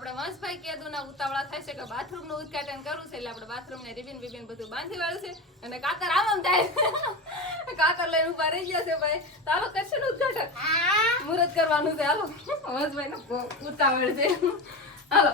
આપણે વંશભાઈ કીધું ના ઉતાવળા થાય છે કે બાથરૂમનું ઉદઘાટન કરવું છે એટલે આપણે બાથરૂમ ને રિબિન બિબિન બધું બાંધી વાળું છે. અને કાતર આમ આમ થાય. કાતર લઈને ઊભા રહી ગયા છે ભાઈ. તો હાલો કરશે ને ઉદઘાટન? મુહૂર્ત કરવાનું છે હાલો. વંશભાઈ નો ઉતાવળ છે. હાલો.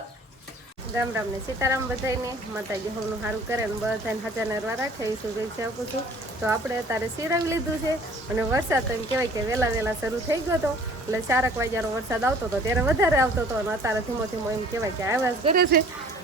રામ રામ ને સીતારામ બધાને માતાજી હોનું સારું કરે ને બધાને હાચા નરવા રાખે, એ શુભેચ્છા આપું છું. તો આપણે અત્યારે સિરાવી લીધું છે અને વરસાદ તો એમ કહેવાય કે વહેલા વહેલા શરૂ થઈ ગયો હતો. એટલે ચારક વાગ્યાનો વરસાદ આવતો હતો, ત્યારે વધારે આવતો હતો અને અત્યારે ધીમો ધીમો એમ કહેવાય કે આવ્યા કરે છે.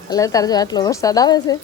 એટલે અત્યારે જો આટલો વરસાદ આવે છે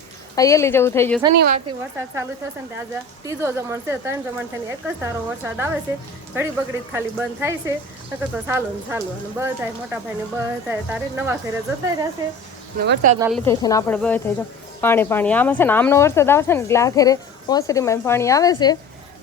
એલી જેવું થઈ ગયું. શનિવારથી વરસાદ ચાલુ થશે ને આજે ત્રીજો જમણ છે, ત્રણ જમણ થઈને એક જ તારો વરસાદ આવે છે. ઘડી બગડી ખાલી બંધ થાય છે. નકર તો ચાલુ ને ચાલુ. અને બધા મોટા ભાઈને બધા તારે નવા ઘરે જતા રહેશે વરસાદના લીધે છે ને આપણે બે થઈ જાય પાણી પાણી. આમાં છે ને આમનો વરસાદ આવે છે ને એટલે આ ઘરે ઓસરીમાં પાણી આવે છે.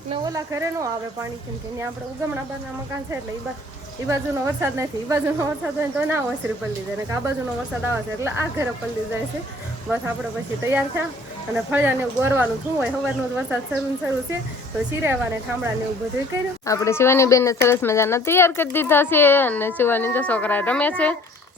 ને ઓલા ઘરે ન આવે પાણી કેમ કે આપણે ઉગમણા બાજુના મકાન છે એટલે એ બાજુ એ બાજુનો વરસાદ નથી. એ બાજુનો વરસાદ હોય તો ના ઓસરી પલ્લી જાય. ને આ બાજુનો વરસાદ આવે છે એટલે આ ઘરે પલ્લી જાય છે. બસ આપણે પછી તૈયાર થયા. અને ફળિયાને એવું ગોરવાનું શું હોય, સવારનો વરસાદ શરૂ શરૂ છે, તો શિરાવા ને એવું બધું કર્યું. આપણે શિવાની બેનને સરસ મજાના તૈયાર કરી દીધા છે અને શિવાની તો છોકરા રમે છે.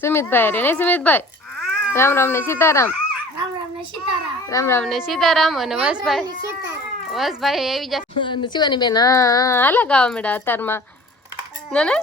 સુમિતભાઈ રે ને, સુમિતભાઈ? રામ રામ ને સીતારામ. રામ રામ ને સીતારામ. રામ રામ ને સીતારામ અને વસભાઈ. વસભાઈ આવી અને શિવાની બેન હા હાલા ગાવા મેડા અતારમાં. ના ના.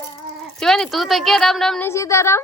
શિવાની તું તો કે રામ રામ ને સીતારામ?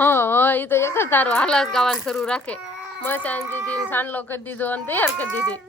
હા હા એ તો એક જ તારો હાલા ગાવાનું શરૂ રાખે. મચાન દીધી સાંડલો કરી દીધો અને તૈયાર કરી દીધી.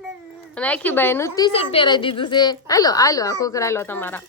અને આખી બાઈ નું ટી શર્ટ પહેરાવી દીધું છે. હાલો હાલો આ કોકરા હાલો તમારા.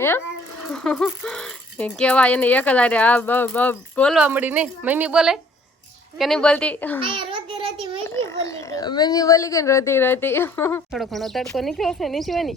હે? કેવાય એને એક જ આ બોલવા મળી નહીં. મમ્મી બોલે? કે નહીં બોલતી? મમ્મી બોલી ગઈ રોતી રોતી. થોડો ઘણો તડકો નીકળ્યો છે નીચવાની.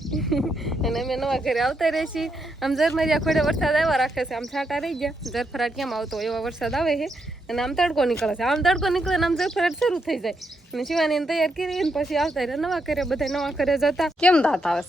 અને અમે નવા ઘરે આવતા રહી છીએ. આમ ઝરમરિયા ખોડે વરસાદ આવ્યા રાખે છે. આમ છાંટા રહી ગયા. જરફરાટ કેમ આવતો એવો વરસાદ આવે છે. અને આમ તડકો નીકળે છે. આમ તડકો નીકળે આમ જરફરાટ શરૂ થઈ જાય. અને શિવાની તૈયાર કરી ને પછી આવતા રહ્યા નવા ઘરે. બધા નવા ઘરે જતા. કેમ દાંત આવે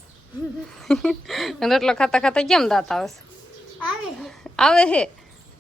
એટલો ખાતા ખાતા કેમ દાંત આવે આવે છે.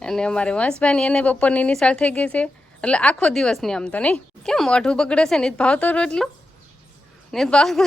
અને અમારે વંશભાઈની એને બપોરની નિશાળ થઈ ગઈ છે. એટલે આખો દિવસની આમ તો નહીં? કેમ મોઢું બગડે છે? નીત ભાવતો રોટલો? નહીં ભાવતો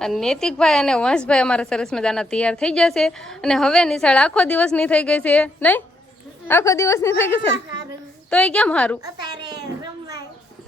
અને નૈતિકભાઈ અને વંશભાઈ અમારા સરસ મજાના તૈયાર થઈ ગયા છે. અને હવે નિશાળ આખો દિવસની થઈ ગઈ છે. નહીં? આખો દિવસની થઈ ગઈ છે? તો એ કેમ સારું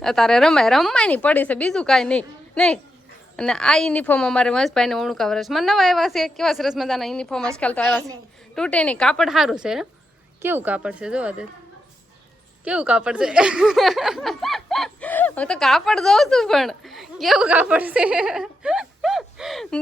અત્યારે રમાય રમાય. રમવાની પડી છે. બીજું કાંઈ નહીં. નહીં? અને આ યુનિફોર્મ અમારે વંશભાઈને ઓણુકા વર્ષમાં નવા આવ્યા છે. કેવા સરસ મજાના યુનિફોર્મ આજકાલ તો આવ્યા છે. તૂટે નહીં. કાપડ સારું છે ને કેવું કાપડ છે જોવા દે. કેવું કાપડ છે? હું તો કાપડ જોઉં છું પણ. કેવું કાપડ છે?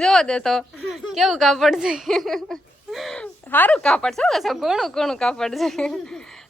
જોવા દે તો. કેવું કાપડ છે? સારું કાપડ છે હો, ઘણું ઘણું કાપડ છે.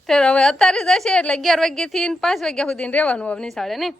હવે અત્યારે જશે એટલે અગિયાર વાગ્યાથી પાંચ વાગ્યા સુધી રહેવાનું હવે નિશાળે નહીં?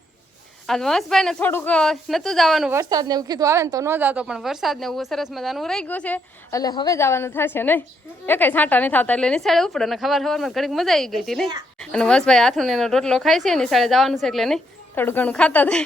આજ વંશભાઈને થોડુંક અ, નતું જવાનું વરસાદ ને એવું કીધું આવે ને તો ન જાતો પણ વરસાદ ને એવું સરસ મજાનું રહી ગયું છે. એટલે હવે જવાનું થશે નહીં એ કઈ છાંટા નહીં થતા એટલે નિશાળે ઉપડે ને ખબર ખબર ઘડીક મજા આવી ગઈ હતી નહીં અને વંશભાઈ હાથનો એનો રોટલો ખાય છે નિશાળે જવાનું છે એટલે નહીં થોડું ઘણું ખાતા થાય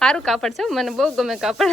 સારું કાપડ છે મને બહુ ગમે કાપડ.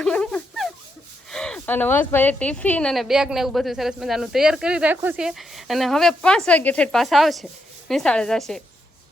અને વંશભાઈએ ટિફિન અને બેગ ને એવું બધું સરસ મજાનું તૈયાર કરી રાખ્યું છે. અને હવે પાંચ વાગે ઠેઠ પાછા આવશે. નિશાળે જશે.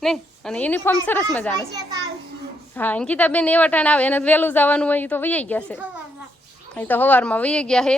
નહીં અને યુનિફોર્મ સરસ મજાનું છે. હા અંકિતાબેન એવા ટાણે આવે એને વહેલું જવાનું હોય એ તો વહી ગયા છે. એ તો સવારમાં વહી ગયા છે.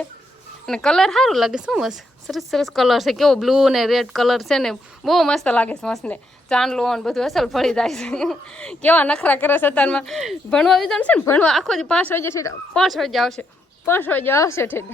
અને કલર સારું લાગે શું મસ્ત? સરસ સરસ કલર છે. કેવો બ્લુ ને રેડ કલર છે ને બહુ મસ્ત લાગે છે મસ્ત ને ચાંદલો ને બધું અસલ ફળી જાય છે. કેવા નખરા કરે છે અત્યારમાં. ભણવા વિધાન છે ને ભણવા આખો દી પાંચ વાગે છે પાંચ વાગે આવશે. પાંચ વાગે આવશે ઠેઠ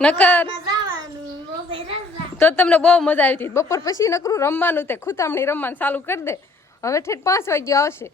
નકર. તો તમને બહુ મજા આવી હતી. બપોર પછી નકરું રમવાનું તે ખુતામણી રમવાનું ચાલુ કરી દે. હવે ઠેઠ પાંચ વાગ્યા આવશે.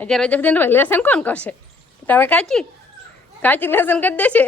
અગિયાર વાગે વાગ્યા સુધી લેસન કોણ કરશે? તારે કાચી? કાચી લેસન કરી દેશે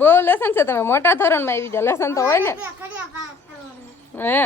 બહુ લેસન. છે તમે મોટા ધોરણમાં આવી જાય લેસન તો હોય ને. હે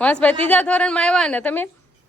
વંશભાઈ ત્રીજા ધોરણમાં આવ્યા ને તમે?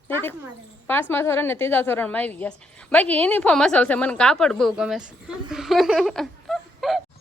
પાંચમા ધોરણ. પાંચમા ધોરણ ને ત્રીજા ધોરણમાં આવી ગયા છે. બાકી યુનિફોર્મ અસલ છે મને કાપડ બહુ ગમે છે.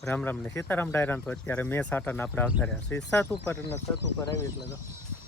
રામ રામ ને સીતારામ ડાયરાન તો અત્યારે મેં સાટાને આપણે આવતા રહ્યા છે છત ઉપર અને છત ઉપર આવી એટલે તો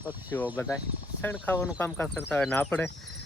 પક્ષીઓ બધા શણ ખાવાનું કામકાજ કરતા હોય ને આપણે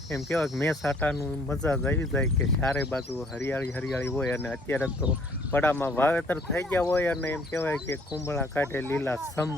એમ કહેવાય કે મેં સાટાનું મજા જ આવી જાય કે ચારે બાજુ હરિયાળી હરિયાળી હોય અને અત્યારે તો પડામાં વાવેતર થઈ ગયા હોય અને એમ કહેવાય કે કુંબળા કાઢે લીલા સમ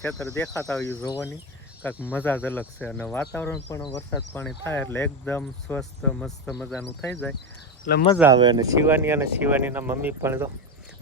ખેતર દેખાતા હોય જોવાની કાંઈક મજા જ અલગ છે. અને વાતાવરણ પણ વરસાદ પાણી થાય એટલે એકદમ સ્વસ્થ, મસ્ત મજાનું થઈ જાય. એટલે મજા આવે અને શિવાની અને શિવાનીના મમ્મી પણ તો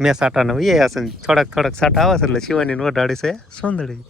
મેં સાટાને વહી આવ્યા છે થોડાક થોડાક સાટા આવે છે એટલે શિવાની વઢાડી છે સોંદડી.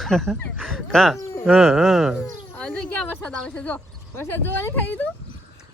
હા હા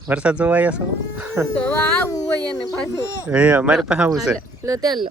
વરસાદ જોવા આવ્યા છો? આવું હોય એને પાછું. એ અમારી પાસે આવું છે. લો તેલ લો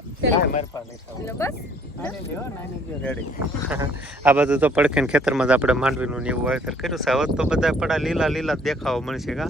પાસે બસ. આ બધું તો પડખેન ખેતરમાં જ આપણે માંડવીનું ને એવું વાવેતર કર્યું છે. હવે તો બધા પડા લીલા લીલા દેખાવા મળશે કા?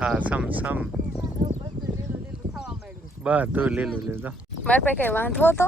હા સમ સમ. બધું લીલું લીલું મારા પાસે કઈ વાંધો હતો?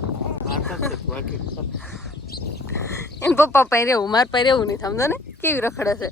એમ પપ્પા પાસે રહેવું મારા પાસે રહેવું નહીં સમજો ને? કેવી રખડે છે?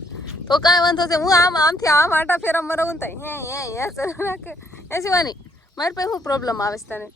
તો કાંઈ વાંધો છે હું આમ આમથી આમ આટા ફેરા મરવું તાઈ થાય હે હે હે સર રાખે. એ શિવાની મારી પાસે શું પ્રોબ્લેમ આવે છે તને?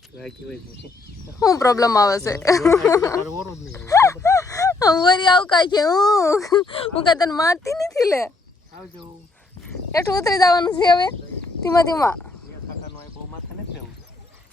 શું પ્રોબ્લેમ આવે છે? વરી આવું કાંઈ છે હું? હું કાંઈ તને મારતી નથી લે? એટલું ઉતરી જવાનું છે હવે ધીમા ધીમા.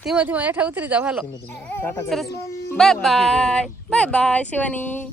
ધીમા ધીમા હેઠા ઉતરી જાવ હાલો. સરસ. Bye bye. Bye bye Shivani.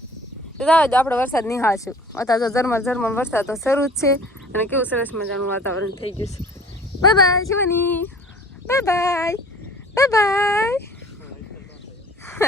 તો જાવ જો આપણે વરસાદ નિહાળશું. અત્યારે તો ઝરમર ઝરમર વરસાદ તો શરૂ જ છે. અને કેવું સરસ મજાનું વાતાવરણ થઈ ગયું છે. Bye bye Shivani. Bye bye. Bye bye.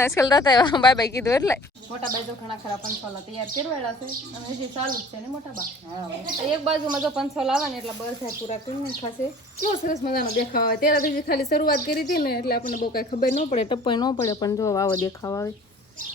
આજકાલ દાતા બાય બાય કીધું એટલે. મોટા બાઈ તો ઘણા ખરા પંચોલા તૈયાર કરવાયેલા છે અને હજી ચાલુ જ છે ને મોટા બા? એક બાજુમાં જો પંચોલ આવે ને એટલે બધા પૂરા કરીને ખાશે. કેવો સરસ મજાનો દેખાવ આવે. ત્યારે હજી ખાલી શરૂઆત કરી હતી ને એટલે આપણને બહુ કાંઈ ખબર ન પડે ટપ્પાઈ ન પડે પણ જો આવો દેખાવ આવે.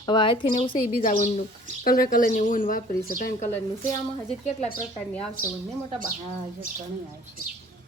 હવે આથી ને એવું છે એ બીજા ઊનનું. કલર કલરની ઊન વાપરી છે ત્રણ કલરની છે. આમાં હજી કેટલાય પ્રકારની આવશે ઊન ને મોટા બા? હા હજી ઘણી આવશે.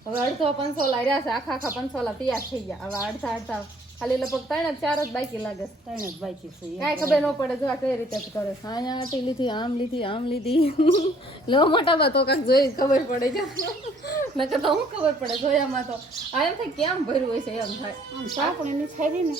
હવે અડધો પંચોલા રહ્યા છે આખા આખા પંચોલા તૈયાર થઈ ગયા. હવે અડધા અડધા ખાલી લગભગ ત્રણ જ ચાર જ બાકી લાગે ત્રણ જ બાકી છે કાંઈ ખબર ન પડે જો આ કઈ રીતે કરે અહીંયા આટી લીધી આમ લીધી આમ લીધી. લો મોટામાં તો કાંઈક જોઈ ખબર પડે છે. નકર તો હું ખબર પડે જોયામાં તો. આ એમ થાય કેમ ભર્યું હોય છે એમ થાય. સાપણી એની છાડી ને.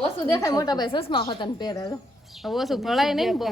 ઓછું દેખાય મોટા ભાઈ સસમા હોતા ને પહેરે તો. ઓછું ભળાય નહીં બહુ.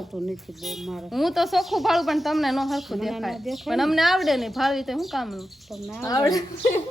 હું તો સોખું ભાળું પણ તમને ન હરખું દેખાય. પણ અમને આવડે નહીં ભાવી તો શું કામનું? આવડે.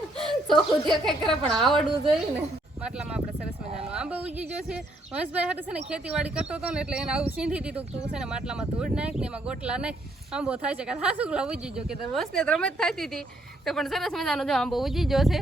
સોખું દેખાય કરે પણ આવડવું જોઈએ ને. માટલામાં આપણે સરસ મજાનો આંબો ઉગી ગયો છે. વંશભાઈ હાટે છે ને ખેતીવાડી કરતો હતો ને એટલે એને આવું સીંધી દીધું તું છે ને માટલામાં ધૂળ નાખ ને એમાં ગોટલા નાખ. આંબો થાય છે. કે હાસુકલા ઉજી ગયો કે વંશને રમત થતી હતી. તો પણ સરસ મજાનો જો આંબો ઉજી ગયો છે.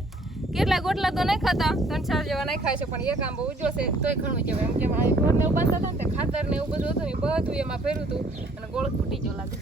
કેટલા ગોટલા તો નહીં ખાતા? ત્રણ ચાર જેવા નહીં ખાય છે, પણ એક આંબો ઉજ્યો છે તોય ઘણું કહેવાય. એમ કે આ ઘરને એવું બાંધતા હતા ને ખાતર ને એવું બધું હતું, એ બધું એમાં ફેર્યું હતું, અને ગોળ ફૂટી ગયો લાગે.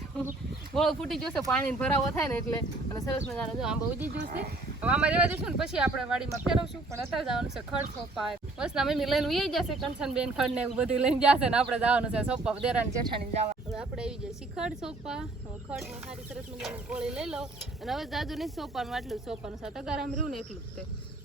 ગોળ ફૂટી છે પાણી ભરાવો થાય ને એટલે, અને સરસ મજાનો જો આંબો ઉજી ગયો છે. હવે આમાં રહેવા દઈશું ને, પછી આપણે વાડીમાં ફેરવશું, પણ અત્યારે જવાનું છે ખડ સોપા બસ, ના મમ્મી લઈને ઉઈ જશે કંચન બેન ખડ ને એવું બધું લઈને જશે ને આપણે જવાનું છે સોપા દેરાની જેઠાણી જવા હવે આપણે આવી જઈએ ખડ સોપા હવે સારી સરસ મજાની કોળી લઈ લો અને હવે જાજુ નહીં સોપાનું આટલું સોપાનું છે તગાર આમ રહ્યું ને એટલું તે.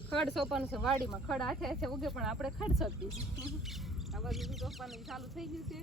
ખડ સોપાનું છે, વાડીમાં ખડ આખે આખે ઉગે, પણ આપણે ખડ સોપી આ બાજુ સોપાનું ચાલુ થઈ ગયું છે.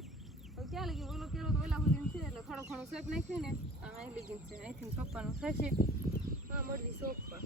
હવે ક્યાં લગી ઓલો કેળો તો ઓલા સુધી છે, એટલે થોડો ઘણો શેપ નાખ્યું ને અહીં લગી છે. અહીંથી સોપાનું થશે. હા મળવી સોપા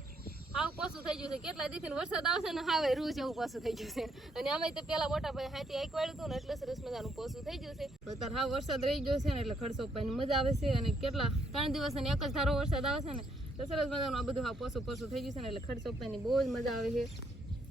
હાવ પાછું થઈ ગયું છે. કેટલા દીથી વરસાદ આવશે ને હાવે રૂ જેવું પાછું થઈ ગયું છે. અને આમાં તો પેલા મોટા ભાઈ હાથી એક વાળ્યું હતું ને એટલે સરસ મજાનું પોસું થઈ ગયું છે. અત્યારે હાવ વરસાદ રહી ગયો છે ને એટલે ખડસો પાણી મજા આવે છે. અને કેટલા ત્રણ દિવસ ને એક જ ધારો વરસાદ આવે છે ને તો સરસ મજાનું આ બધું હાવ પોસું પોસું થઈ ગયું છે ને એટલે ખડસો પાણી બહુ જ મજા આવે છે.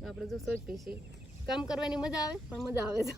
આપણે જો સોચીએ છીએ. કામ કરવાની મજા આવે, પણ મજા આવે છે.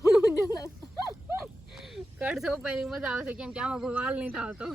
કડ સોપાઈની મજા આવશે કેમ કે આમાં બહુ વાલ નહીં થતો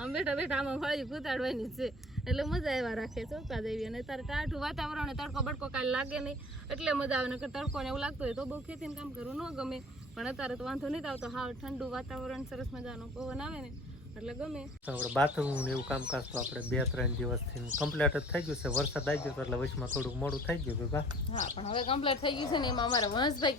આમ બેઠા બેઠા આમાં ફળી કૂતાડવાની છે. એટલે મજા આવ્યા રાખે ચોપા દેવી અને તારે ટાઢું વાતાવરણ તડકો બડકો કાંઈ લાગે નહીં, એટલે મજા આવે, નકર તડકો ને એવું લાગતું હોય તો બહુ ખેતીને કામ કરવું ન ગમે. પણ અત્યારે તો વાંધો નહીં આવતો હાવ ઠંડુ વાતાવરણ, સરસ મજાનો પવન આવે ને એટલે ગમે. આપણે બાથરૂમ ને એવું કામકાજ તો આપણે બે ત્રણ દિવસથી કમ્પ્લીટ જ થઈ ગયું છે. વરસાદ આવી ગયો તો એટલે વચમાં થોડુંક મોડું થઈ ગયું હતું હા પણ હવે કમ્પ્લીટ થઈ ગયું છે ને એમાં અમારે વંશભાઈ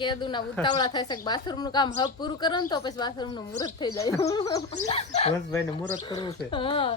કેદુના ઉતાવળા થાય છે કે બાથરૂમનું કામ હબ પૂરું કરો ને તો પછી બાથરૂમનું મુહૂર્ત થઈ જાય. હંસભાઈને મુહૂર્ત કરવું છે? હા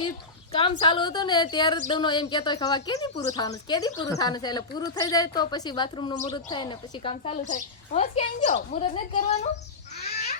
ઈ કામ ચાલુ હતું ને ત્યારે દોનો એમ કહેતો કે હવે કેદી પૂરું થવાનું છે કેદી પૂરું થવાનું છે? એટલે પૂરું થઈ જાય તો પછી બાથરૂમનું મુહૂર્ત થાય ને પછી કામ ચાલુ થાય. હવે ક્યાં જો મુહૂર્ત નથી કરવાનું?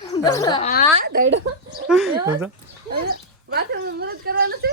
હા દડો. સમજો મુરત કરવાનું છે?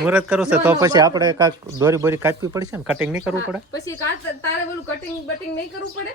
મુહૂર્ત ને કરવું છે તો પછી આપણે કાક દોરી બોરી કાપવી પડશે ને? કટિંગ નહીં કરવું પડે? પછી તારે બોલું કટિંગ બટિંગ નહીં કરવું પડે?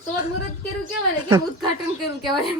તો મુહૂર્ત કર્યું કેવાય કે ઉદઘાટન કર્યું કેવાય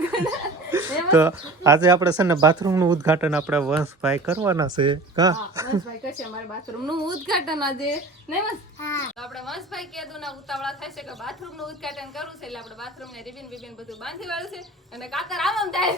તો આજે આપણે છે ને બાથરૂમનું ઉદ્ઘાટન આપણા વંશભાઈ કરવાના છે કા હા, વંશભાઈ કરશે અમારે બાથરૂમનું ઉદ્ઘાટન આજે નહીં વંશ? હા. તો આપણે વંશભાઈ કીધું ઉતાવળા થાય છે કે બાથરૂમનું ઉદ્ઘાટન કરવું છે એટલે આપણે બાથરૂમ ને રિબિન બિબિન બધું બાંધી વાળું છે અને કાતર આમ આમ થાય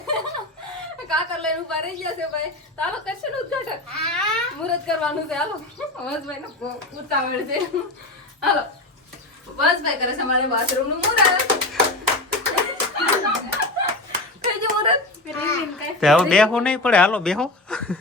કાતર લઈને ઊભા રહી ગયા છે ભાઈ તો હાલો કરશે ને ઉદઘાટન મુહૂર્ત કરવાનું છે હાલો વંશભાઈ નો ઉતાવળ છે હાલો વંશભાઈ કરે છે અમારે બાથરૂમનું મુહૂર્ત બેહો નહીં પડે હાલો બેહો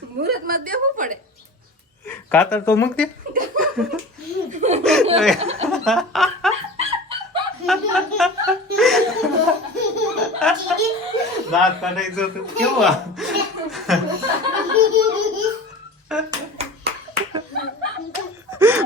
મુહૂર્તમાં દેવું પડે કાતર તો મૂક દે દાંત કાઢાઈ જો તું કેવું આ?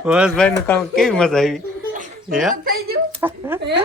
બસનું કામ કેવી મજા આવી? હે? મુહૂર્ત થઈ ગયું. હે?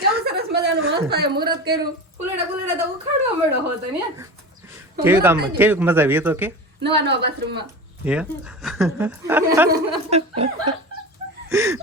કેવું સરસ મજાનું વંશભાઈએ મુહૂર્ત કર્યું. ફૂલડા ફૂલડા તો ઉખાડવા મળ્યો હોતો ને. કેવી કામ કેવી મજા આવી તો કે? નવા નવા બાથરૂમમાં હે?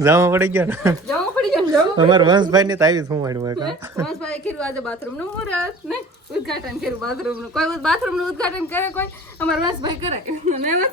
જામા પડી ગયો ને? જવું પડી ગયો ને અમારા વંશભાઈ ને તો આવી શું વાળ્યું હે? વંશભાઈ કર્યું આજે બાથરૂમનું મુહૂર્ત ને? ઉદ્ઘાટન કર્યું બાથરૂમનું કોઈ બાથરૂમનું ઉદ્ઘાટન કરે કોઈ? અમાર વંશભાઈ કરે ને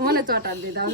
મને ચોટા દીધા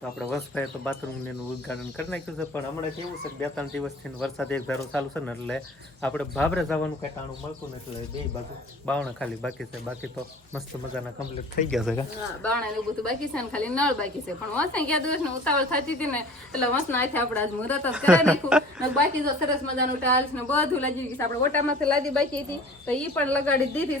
આપણે વંશભાઈ તો બાથરૂમ ને ઉદઘાટન કરી નાખ્યું છે પણ હમણાં કેવું છે બે ત્રણ દિવસથી વરસાદ એક ધારો ચાલુ છે ને એટલે આપણે ભાભરે જવાનું કઈ ટાણું મળતું નથી એટલે બે બાજુ બાવણા ખાલી બાકી છે બાકી તો મસ્ત મજાના કમ્પ્લીટ થઈ ગયા છે કા? હા, એવું બધું બાકી છે ને ખાલી નળ બાકી છે પણ વંશ ગયા દિવસ ને ઉતાવળ થતી હતી ને એટલે વંશ ના હાથે આપણે આજ મુહૂર્ત જ કરાવી નાખ્યું. બાકી જો સરસ મજાનું ટાઇલ્સ ને બધું લાગી ગયું આપણે ઓટામાંથી લાદી બાકી હતી તો એ પણ લગાડી દીધી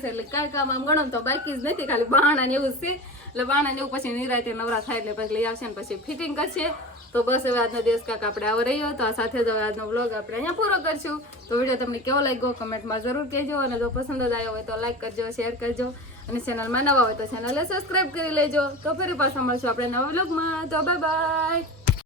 છે એટલે કાંઈ કામ આમ ગણો તો બાકી જ નથી ખાલી બારણા ને એવું છે. એટલે બારણા ને એવું પછી નિરાતે નવરા થાય એટલે પછી લઈ આવશે ને પછી ફિટિંગ કરશે. તો બસ હવે આજનો દિવસ કાંક આપણે આવો રહ્યો તો આ સાથે જ હવે આજનો બ્લોગ આપણે અહીંયા પૂરો કરશું. તો વીડિયો તમને કેવો લાગ્યો કમેન્ટમાં જરૂર કહેજો અને જો પસંદ જ આવ્યો હોય તો લાઈક કરજો શેર કરજો અને ચેનલમાં નવા હોય તો ચેનલને સબસ્ક્રાઇબ કરી લેજો. તો ફરી પાછા મળશું આપણે નવા બ્લોગમાં તો બાય બાય